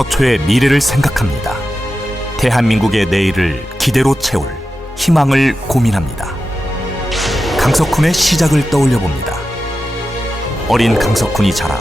서초의 미래를 생각합니다. 대한민국의 내일을 기대로 채울 희망을 고민합니다. 강석훈의 시작을 떠올려 봅니다. 어린 강석훈이 자라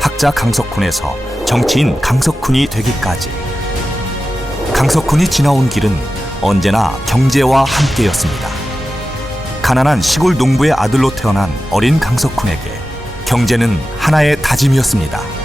학자 강석훈에서 정치인 강석훈이 되기까지 강석훈이 지나온 길은 언제나 경제와 함께였습니다. 가난한 시골 농부의 아들로 태어난 어린 강석훈에게 경제는 하나의 다짐이었습니다.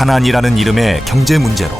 가난이라는 이름의 경제 문제로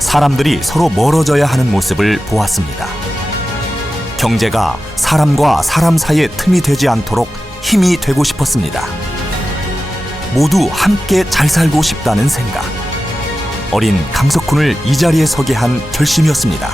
사람들이 서로 멀어져야 하는 모습을 보았습니다. 경제가 사람과 사람 사이의 틈이 되지 않도록 힘이 되고 싶었습니다. 모두 함께 잘 살고 싶다는 생각. 어린 강석훈을 이 자리에 서게 한 결심이었습니다.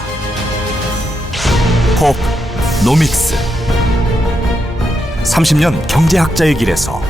법 노믹스 30년 경제학자의 길에서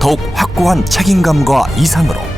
더욱 확고한 책임감과 이상으로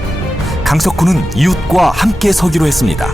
강석훈은 이웃과 함께 서기로 했습니다.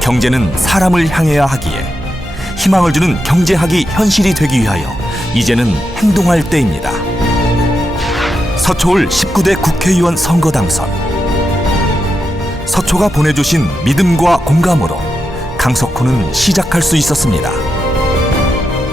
경제는 사람을 향해야 하기에 희망을 주는 경제학이 현실이 되기 위하여 이제는 행동할 때입니다. 서초울 19대 국회의원 선거 당선 서초가 보내주신 믿음과 공감으로 강석훈은 시작할 수 있었습니다.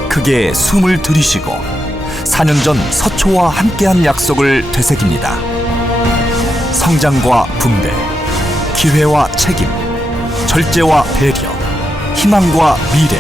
크게 숨을 들이쉬고 4년 전 서초와 함께한 약속을 되새깁니다. 성장과 분배, 기회와 책임, 절제와 배려, 희망과 미래.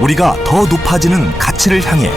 우리가 더 높아지는 가치를 향해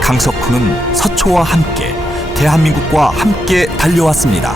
강석훈은 서초와 함께 대한민국과 함께 달려왔습니다.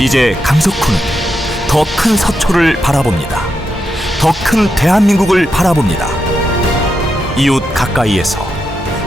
이제 강석훈은 더 큰 서초를 바라봅니다. 더 큰 대한민국을 바라봅니다. 이웃 가까이에서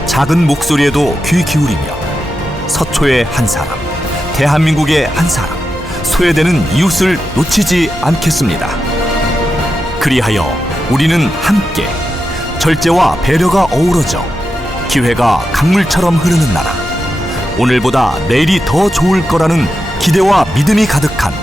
작은 목소리에도 귀 기울이며 서초의 한 사람, 대한민국의 한 사람, 소외되는 이웃을 놓치지 않겠습니다. 그리하여 우리는 함께 절제와 배려가 어우러져 기회가 강물처럼 흐르는 나라, 오늘보다 내일이 더 좋을 거라는 기대와 믿음이 가득한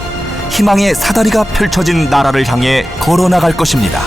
희망의 사다리가 펼쳐진 나라를 향해 걸어나갈 것입니다.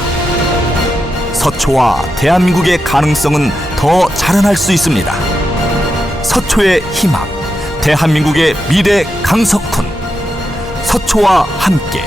서초와 대한민국의 가능성은 더 자라날 수 있습니다. 서초의 희망, 대한민국의 미래 강석훈. 서초와 함께,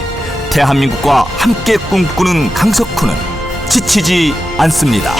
대한민국과 함께 꿈꾸는 강석훈은 지치지 않습니다.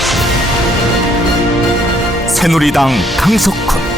새누리당 강석훈.